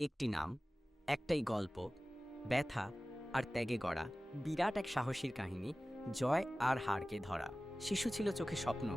একটি নাম, একটাই গল্প, ব্যথা আর ত্যাগে গড়া বিরাট এক সাহসীর কাহিনী, জয় আর হারকে ধরা। শিশু ছিল চোখে স্বপ্ন,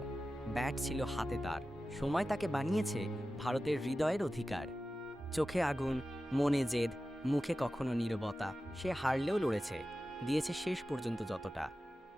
ব্যাট ছিল হাতে তার। সময় তাকে বানিয়েছে ভারতের হৃদয়ের অধিকার। চোখে আগুন, মনে জেদ, মুখে কখনো নীরবতা, সে হারলেও লড়েছে, দিয়েছে শেষ পর্যন্ত যতটা।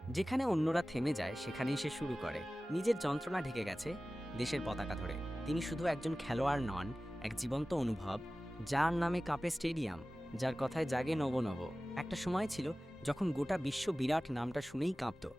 যেখানে অন্যরা থেমে যায়, সেখানেই সে শুরু করে। নিজের যন্ত্রণা ঢেকে গেছে দেশের পতাকা ধরে। তিনি শুধু একজন খেলোয়াড় নন, এক জীবন্ত অনুভব যার নামে কাঁপে স্টেডিয়াম, যার কথায় জাগে নব নব। একটা সময় ছিল যখন গোটা বিশ্ব বিরাট নামটা শুনেই কাঁপত।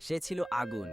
সে ছিল আগুন,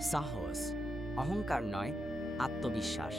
সাহস, অহংকার নয়, আত্মবিশ্বাস।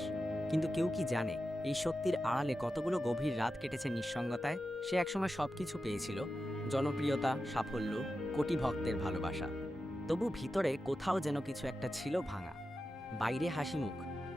কিন্তু কেউ কি জানে, এই শক্তির আড়ালে কতগুলো গভীর রাত কেটেছে নিঃসঙ্গতায়? সে একসময় সব কিছু পেয়েছিল, জনপ্রিয়তা, সাফল্য, কোটি ভক্তের ভালোবাসা। তবু ভিতরে কোথাও যেন কিছু একটা ছিল ভাঙা। বাইরে হাসি মুখ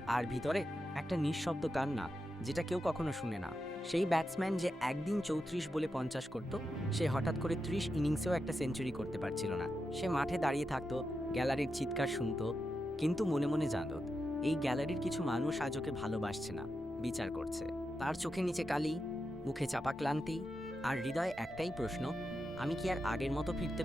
আর ভিতরে একটা নিঃশব্দ কান্না যেটা কেউ কখনো শুনে না। সেই ব্যাটসম্যান যে একদিন চৌত্রিশ বলে পঞ্চাশ করত, সে হঠাৎ করে ত্রিশ ইনিংসেও একটা সেঞ্চুরি করতে পারছিল না। সে মাঠে দাঁড়িয়ে থাকতো, গ্যালারির চিৎকার শুনতো, কিন্তু মনে মনে জানত, এই গ্যালারির কিছু মানুষ আজ ওকে ভালোবাসছে না, বিচার করছে। তার চোখে নিচে কালি, মুখে চাপা ক্লান্তি, আর হৃদয়ে একটাই প্রশ্ন, আমি কি আর আগের মতো ফিরতে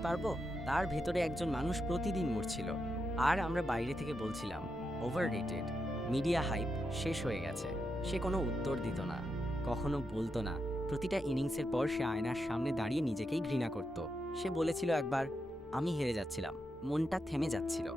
পারব? তার ভেতরে একজন মানুষ প্রতিদিন মরছিল। আর আমরা বাইরে থেকে বলছিলাম ওভার রেটেড মিডিয়া হাইপ শেষ হয়ে গেছে। সে কোনো উত্তর দিত না, কখনো বলতো না। প্রতিটা ইনিংসের পর সে আয়নার সামনে দাঁড়িয়ে নিজেকেই ঘৃণা করত। সে বলেছিল একবার, আমি হেরে যাচ্ছিলাম, মনটা থেমে যাচ্ছিল।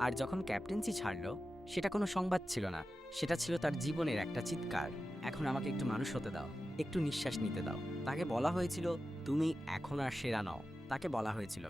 আর যখন ক্যাপ্টেন্সি ছাড়লো, সেটা কোনো সংবাদ ছিল না। সেটা ছিল তার জীবনের একটা চিৎকার। এখন আমাকে একটু মানুষ হতে দাও, একটু নিঃশ্বাস নিতে দাও। তাকে বলা হয়েছিল, তুমি এখন আর সেরা নও। তাকে বলা হয়েছিল,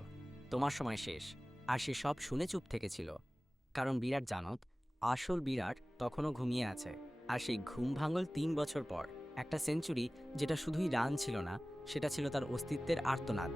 তোমার সময় শেষ। আর সে সব শুনে চুপ থেকেছিল। কারণ বিরাট জানত, আসল বিরাট তখনও ঘুমিয়ে আছে। আর সেই ঘুম ভাঙল তিন বছর পর। একটা সেঞ্চুরি যেটা শুধুই রান ছিল না, সেটা ছিল তার অস্তিত্বের আর্তনাদ।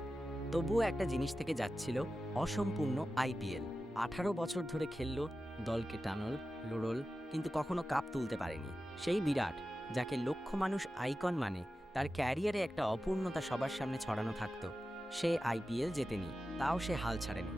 তবুও একটা জিনিস থেকে যাচ্ছিল অসম্পূর্ণ আইপিএল আঠারো বছর ধরে খেললো, দলকে টানল, লড়ল, কিন্তু কখনো কাপ তুলতে পারেনি। সেই বিরাট, যাকে লক্ষ মানুষ আইকন মানে তার ক্যারিয়ারে একটা অপূর্ণতা সবার সামনে ছড়ানো থাকতো। সে আইপিএল জেতেনি, তাও সে হাল ছাড়েনি।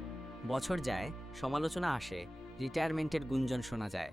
বছর যায়, সমালোচনা আসে, রিটায়ারমেন্টের গুঞ্জন শোনা যায়।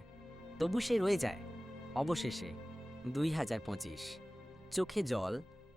তবু সে রয়ে যায়। অবশেষে দুই হাজার পঁচিশ। চোখে জল,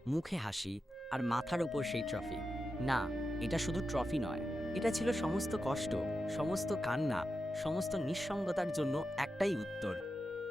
মুখে হাসি আর মাথার উপর সেই ট্রফি না, এটা শুধু ট্রফি নয়, এটা ছিল সমস্ত কষ্ট, সমস্ত কান্না, সমস্ত নিঃসঙ্গতার জন্য একটাই উত্তর।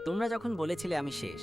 তোমরা যখন বলেছিলে আমি শেষ,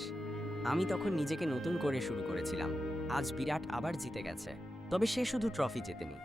আমি তখন নিজেকে নতুন করে শুরু করেছিলাম। আজ বিরাট আবার জিতে গেছে। তবে সে শুধু ট্রফি জেতেনি।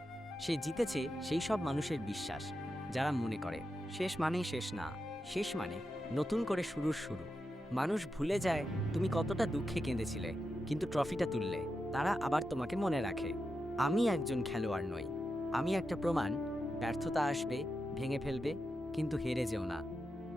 সে জিতেছে সেই সব মানুষের বিশ্বাস, যারা মনে করে, শেষ মানেই শেষ না, শেষ মানে নতুন করে শুরুর শুরু। মানুষ ভুলে যায় তুমি কতটা দুঃখে কেঁদেছিলে, কিন্তু ট্রফিটা তুললে। তারা আবার তোমাকে মনে রাখে। আমি একজন খেলোয়াড় নই। আমি একটা প্রমাণ, ব্যর্থতা আসবে, ভেঙে ফেলবে, কিন্তু হেরে যেও না।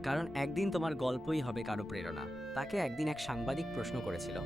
কারণ একদিন তোমার গল্পই হবে কারও প্রেরণা। তাকে একদিন এক সাংবাদিক প্রশ্ন করেছিল,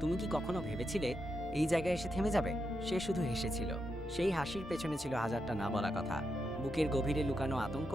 তুমি কি কখনো ভেবেছিলে এই জায়গায় এসে থেমে যাবে? সে শুধু হেসেছিল। সেই হাসির পেছনে ছিল হাজারটা না বলা কথা। বুকের গভীরে লুকানো আতঙ্ক,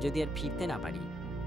যদি আর ফিরতে না পারি,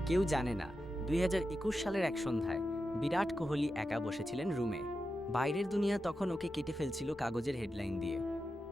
কেউ জানে না। দুই হাজার একুশ সালের এক সন্ধ্যায় বিরাট কোহলি একা বসেছিলেন রুমে বাইরের দুনিয়া তখন ওকে কেটে ফেলছিল কাগজের হেডলাইন দিয়ে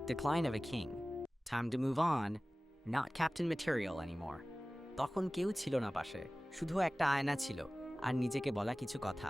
Decline of a King. Time to move on. Not Captain Material anymore. তখন কেউ ছিল না পাশে, শুধু একটা আয়না ছিল, আর নিজেকে বলা কিছু কথা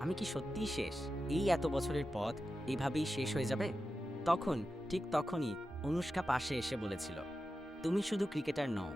আমি কি সত্যিই শেষ এই এত বছরের পথ এইভাবেই শেষ হয়ে যাবে তখন, ঠিক তখনই অনুষ্কা পাশে এসে বলেছিল, তুমি শুধু ক্রিকেটার নও,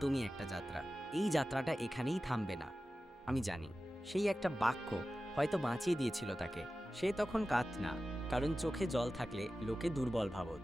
তুমি একটা যাত্রা এই যাত্রাটা এখানেই থামবে না আমি জানি, সেই একটা বাক্য হয়তো বাঁচিয়ে দিয়েছিল তাকে। সে তখন কাঁদ না, কারণ চোখে জল থাকলে লোকে দুর্বল ভাবত।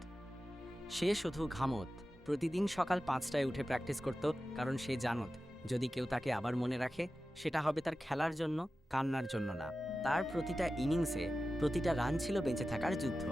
সে শুধু ঘামত, প্রতিদিন সকাল পাঁচটায় উঠে প্র্যাকটিস করত, কারণ সে জানত, যদি কেউ তাকে আবার মনে রাখে, সেটা হবে তার খেলার জন্য, কান্নার জন্য না। তার প্রতিটা ইনিংসে প্রতিটা রান ছিল বেঁচে থাকার যুদ্ধ।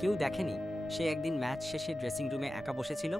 কেউ দেখেনি, সে একদিন ম্যাচ শেষে ড্রেসিং রুমে একা বসেছিল,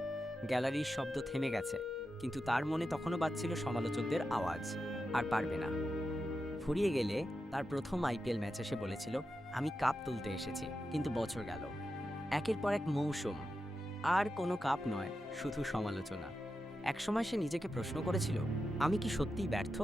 গ্যালারির শব্দ থেমে গেছে, কিন্তু তার মনে তখনও বাজছিল সমালোচকদের আওয়াজ। আর পারবে না। ফুরিয়ে গেলে তার প্রথম আইপিএল ম্যাচ এসে বলেছিল, আমি কাপ তুলতে এসেছি, কিন্তু বছর গেল। একের পর এক মৌসুম। আর কোনো কাপ নয়, শুধু সমালোচনা। একসময় সে নিজেকে প্রশ্ন করেছিল, আমি কি সত্যিই ব্যর্থ?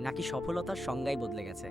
নাকি সফলতার সংজ্ঞাই বদলে গেছে?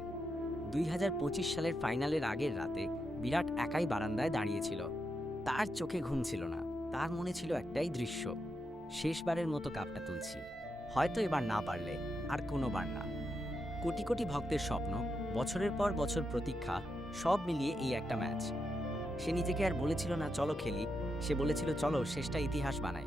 দুই হাজার পঁচিশ সালের ফাইনালের আগের রাতে বিরাট একাই বারান্দায় দাঁড়িয়েছিল। তার চোখে ঘুম ছিল না, তার মনে ছিল একটাই দৃশ্য, শেষবারের মতো কাপটা তুলছি। হয়তো এবার না পারলে আর কোনোবার না। কোটি কোটি ভক্তের স্বপ্ন, বছরের পর বছর প্রতীক্ষা, সব মিলিয়ে এই একটা ম্যাচ। সে নিজেকে আর বলেছিল না, চলো খেলি। সে বলেছিল, চলো, শেষটা ইতিহাস বানাই।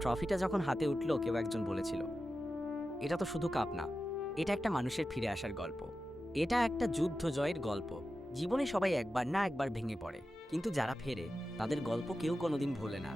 ট্রফিটা যখন হাতে উঠল, কেউ একজন বলেছিল, এটা তো শুধু কাপ না, এটা একটা মানুষের ফিরে আসার গল্প। এটা একটা যুদ্ধ জয়ের গল্প। জীবনে সবাই একবার না একবার ভেঙে পড়ে। কিন্তু যারা ফেরে, তাদের গল্প কেউ কোনোদিন ভোলে না।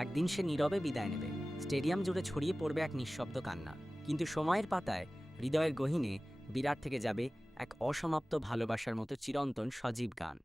একদিন সে নীরবে বিদায় নেবে। স্টেডিয়াম জুড়ে ছড়িয়ে পড়বে এক নিঃশব্দ কান্না। কিন্তু সময়ের পাতায়, হৃদয়ের গহীনে বিরাট থেকে যাবে এক অসমাপ্ত ভালোবাসার মতো চিরন্তন সজীব গান।